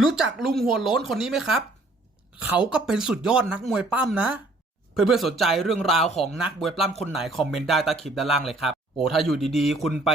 รู้จักลุงหัวโล้นคนนี้ไหมครับ เขาก็เป็นสุดยอดนักมวยปั้มนะ เพื่อนๆสนใจเรื่องราวของนักมวยปล้ำคนไหนคอมเมนต์ได้ใต้คลิปด้านล่างเลยครับ โอ้ถ้าอยู่ดีๆ คุณไป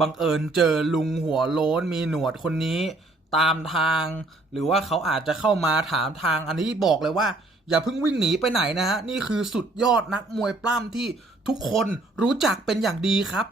บังเอิญเจอลุงหัวโล้นมีหนวดคนนี้ ตามทาง หรือว่าเขาอาจจะเข้ามาถามทางอันนี้บอกเลยว่า อย่าเพิ่งวิ่งหนีไปไหนนะฮะนี่คือสุดยอดนักมวยปล้ำที่ทุกคนรู้จักเป็นอย่างดีครับ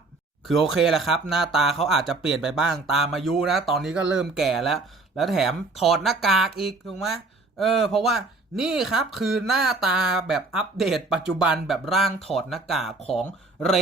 คือโอเคแหละครับ หน้าตาเขาอาจจะเปลี่ยนไปบ้างตามอายุนะ ตอนนี้ก็เริ่มแก่แล้ว แล้วแถมถอดหน้ากากอีกถูกไหมเออ เพราะว่านี่ครับคือหน้าตาแบบอัปเดตปัจจุบันแบบร่างถอดหน้ากากของเร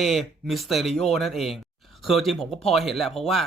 มิสเตริโอนั่นเอง คือจริงผมก็พอเห็นแหละ เพราะว่า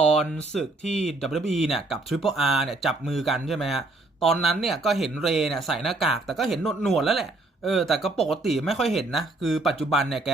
ตอนศึกที่ WWE เนี่ยกับ Triple R เนี่ยจับมือกันใช่ไหมฮะ ตอนนั้นเนี่ยก็เห็นเรเนี่ยใส่หน้ากาก แต่ก็เห็นหนวดหนวดแล้วแหละ เออ แต่ก็ปกติไม่ค่อยเห็นนะ คือปัจจุบันเนี่ยแก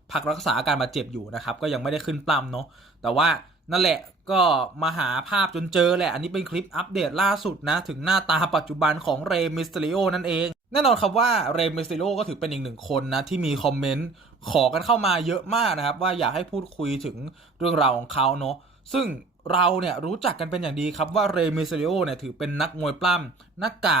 พักรักษาอาการบาดเจ็บอยู่นะครับ ก็ยังไม่ได้ขึ้นปล้ำเนาะแต่ว่านั่นแหละก็มาหาภาพจนเจอแหละ อันนี้เป็นคลิปอัปเดตล่าสุดนะ ถึงหน้าตาปัจจุบันของเรมิสเตริโอนั่นเอง แน่นอนครับว่าเรมิสเตริโอก็ถือเป็นอีกหนึ่งคนนะ ที่มีคอมเมนต์ขอกันเข้ามาเยอะมากนะครับ ว่าอยากให้พูดคุยถึงเรื่องราวของเขาเนาะซึ่งเราเนี่ยรู้จักกันเป็นอย่างดีครับว่าเรมิสเตริโอเนี่ยถือเป็นนักมวยปล้ำน้ากา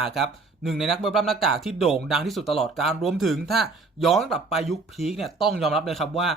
ครับ หนึ่งในนักมวยปล้ำหน้ากากที่โด่งดังที่สุดตลอดการรวมถึงถ้าย้อนกลับไปยุคพีคเนี่ยต้องยอมรับเลยครับว่า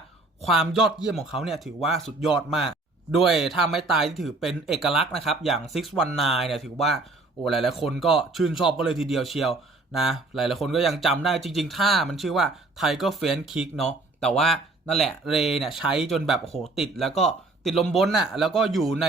ความยอดเยี่ยมของเขาเนี่ยถือว่าสุดยอดมาก ด้วยท่าไม้ตายที่ถือเป็นเอกลักษณ์นะครับอย่าง 619เนี่ยถือว่าโอ้หลายๆคนก็ชื่นชอบก็เลยทีเดียวเชียวนะหลายๆคนก็ยังจำได้จริง ๆ ท่ามันชื่อว่า Tiger f a n Kick เนาะแต่ว่านั่นแหละเรเนี่ยใช้จนแบบโอ้โหติดแล้วก็ติดลมบนน่ะแล้วก็อยู่ใน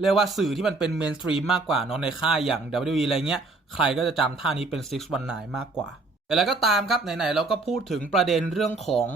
เรียกว่าสื่อที่มันเป็นเมนสตรีมมากกว่าเนาะในค่ายอย่าง WWE อะไรเงี้ย ใครก็จะจำท่านี้เป็น 619 มากกว่า แต่แล้วก็ตามครับ ไหน ๆ เราก็พูดถึงประเด็นเรื่องของ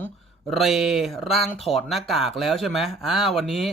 เรร่างถอดหน้ากากแล้วใช่ไหมอ่าวันนี้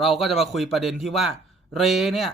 เราก็จะมาคุยประเด็นที่ว่าเรเนี่ย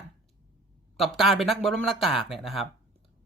กับการเป็นนักบอลหน้ากากเนี่ยนะครับ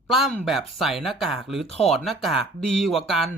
ปล้ำแบบใส่หน้ากากหรือถอดหน้ากากดีกว่ากัน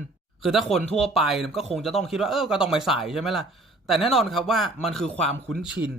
คือถ้าคนทั่วไปก็คงจะต้องคิดว่าเออก็ต้องไปใส่ใช่ไหมล่ะแต่แน่นอนครับว่ามันคือความคุ้นชิน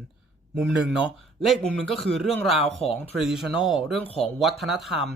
มุมหนึ่งเนาะเลขมุมหนึ่งก็คือเรื่องราวของ traditional เรื่องของวัฒนธรรม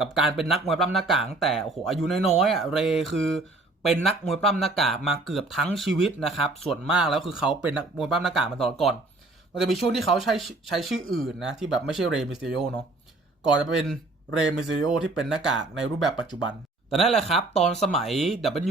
กับการเป็นนักมวยปล้ำหน้ากากแต่โอ้โหอายุน้อยๆอะเรคือเป็นนักมวยปล้ำหน้ากากมาเกือบทั้งชีวิตนะครับ ส่วนมากแล้วคือเขาเป็นนักมวยปล้ำหน้ากากมาตลอดก่อน มันจะมีช่วงที่เขาใช้ใช้ชื่ออื่นนะที่แบบไม่ใช่เรมิสเตโ o เนาะก่อนจะเป็นเรมิสเตโ o ที่เป็นหน้ากากในรูปแบบปัจจุบัน แต่นั่นแหละครับ ตอนสมัย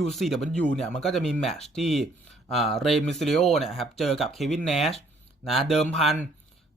WCW เนี่ยมันก็จะมีแมตช์ที่อ่าเรมิสเตโ o เนี่ยครับเจอกับเควินเนช นะเดิมพัน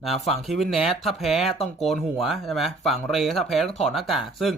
นะฝั่งคีวินเนสถ้าแพ้ต้องโกนหัวใช่ไหมฝั่งเรถ้าแพ้ต้องถอดหน้ากาก ซึ่ง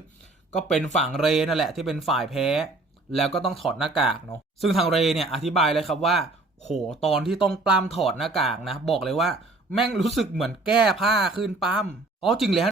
ก็เป็นฝั่งเรนั่นแหละที่เป็นฝ่ายแพ้ แล้วก็ต้องถอดหน้ากากเนาะซึ่งทางเรเนี่ยอธิบายเลยครับว่าโหตอนที่ต้องปล้ำถอดหน้ากากนะ บอกเลยว่า แม่งรู้สึกเหมือนแก้ผ้าขึ้นปั้มอ๋อจริงแล้ว